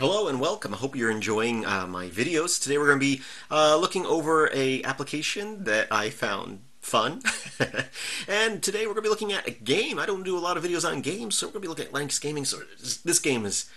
Hello and welcome. I hope you're enjoying uh, my videos. Today we're going to be uh, looking over a application that I found fun. and today we're going to be looking at a game. I don't do a lot of videos on games, so we're going to be looking at Linux Gaming. So this game is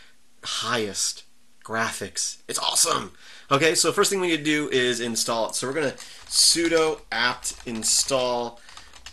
highest graphics. It's awesome. Okay, so first thing we need to do is install it. So we're going to sudo apt install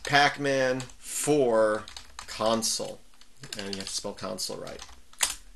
pacman for console. And you have to spell console right.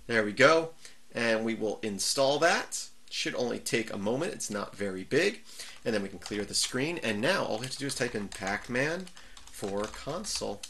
There we go and we will install that. Should only take a moment, it's not very big. And then we can clear the screen. And now all we have to do is type in Pac-Man for console.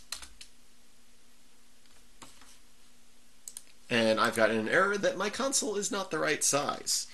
And I've gotten an error that my console is not the right size.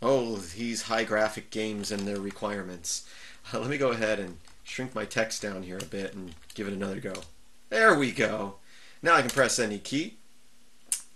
Oh, these high graphic games and their requirements. Uh, let me go ahead and shrink my text down here a bit and give it another go. There we go. Now I can press any key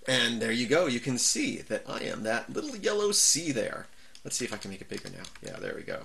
and there you go. You can see that I am that little yellow C there. Let's see if I can make it bigger now. Yeah, there we go.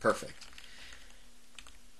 Perfect.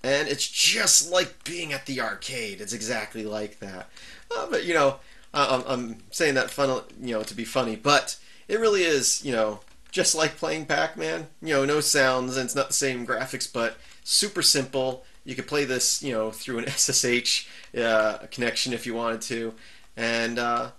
And it's just like being at the arcade. It's exactly like that. Uh, but, you know, I'm, I'm saying that fun, you know, to be funny, but it really is, you know, just like playing Pac-Man. You know, no sounds, and it's not the same graphics, but super simple. You could play this, you know, through an SSH uh, connection if you wanted to. And, uh,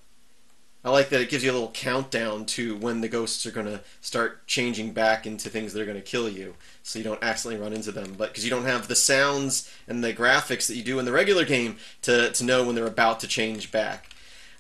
I like that it gives you a little countdown to when the ghosts are going to start changing back into things that are going to kill you, so you don't accidentally run into them. But because you don't have the sounds and the graphics that you do in the regular game to, to know when they're about to change back.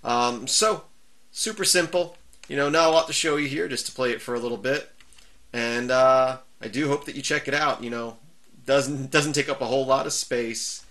Um, so, super simple. You know, not a lot to show you here, just to play it for a little bit. And uh, I do hope that you check it out. You know, doesn't doesn't take up a whole lot of space.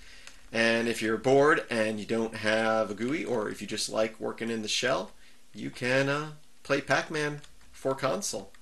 And if you're bored and you don't have a GUI, or if you just like working in the shell, you can uh, play Pac-Man for console.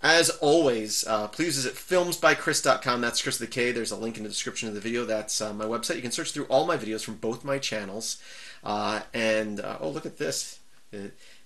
As always, uh, please visit filmsbykris.com. That's Chris the K. There's a link in the description of the video. That's uh, my website. You can search through all my videos from both my channels. Uh, and uh, oh, look at this.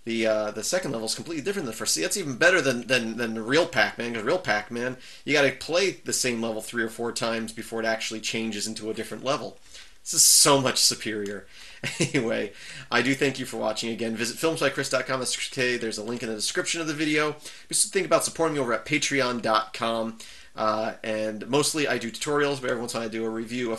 the uh, the second level is completely different than the first. See, that's even better than than, than the real Pac-Man. Because real Pac-Man, you got to play the same level three or four times before it actually changes into a different level. This is so much superior. Anyway, I do thank you for watching again. Visit filmsbykris.com. That's okay. There's a link in the description of the video. Just think about supporting me over at patreon.com. Uh, and mostly I do tutorials, but every once in a while I do a review of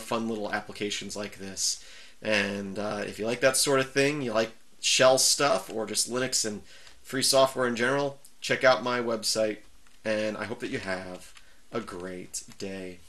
fun little applications like this. And uh, if you like that sort of thing, you like shell stuff, or just Linux and free software in general, check out my website. And I hope that you have a great day.